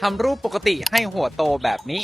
ทำรูปปกติให้หัวโตแบบนี้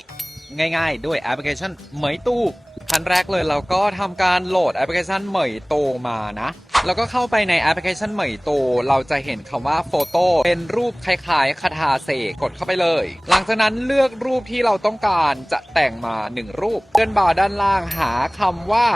ง่ายๆ ด้วยแอปพลิเคชันเหมยตู้ขั้นแรกเลยเราก็ทำการโหลดแอปพลิเคชันเหมยโตมานะ แล้วก็เข้าไปในแอปพลิเคชันเหมยโต เราจะเห็นคำว่าโฟโต้เป็นรูปคล้ายๆคาถาเสกกดเข้าไปเลย หลังจากนั้นเลือกรูปที่เราต้องการจะแต่งมา 1 รูปเลื่อนบ่าร์ด้านล่างหาคำว่า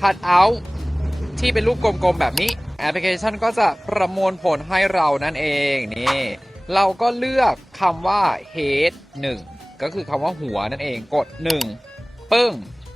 cut out ที่เป็นรูปกลมๆแบบนี้แอปพลิเคชันก็จะประมวลผลให้เรานั่นเองนี่ เราก็เลือกคำว่า head 1 ก็คือคำว่าหัวนั่นเองกด 1 ปึ้ง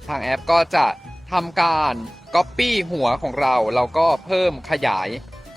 ทางแอปก็จะทำการ Copy หัวของเราเราก็เพิ่มขยาย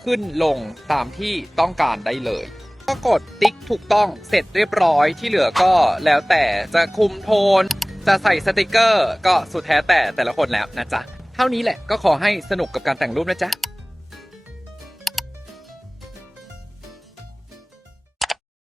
ขึ้นลงตามที่ต้องการได้เลย ก็กดติ๊กถูกต้องเสร็จเรียบร้อยที่เหลือก็แล้วแต่จะคุมโทน จะใส่สติกเกอร์ ก็สุดแท้แต่แต่ละคนแล้วนะจ๊ะ เท่านี้แหละก็ขอให้สนุกกับการแต่งรูปนะจ๊ะ